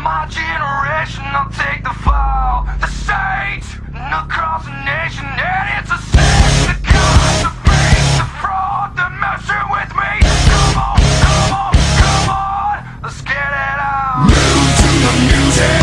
my generation, I'll take the fall. The state, and across the nation, and it's a sin, the gods, the fake, the fraud, the messing with me. Come on, come on, come on, let's get it out. Move to the music.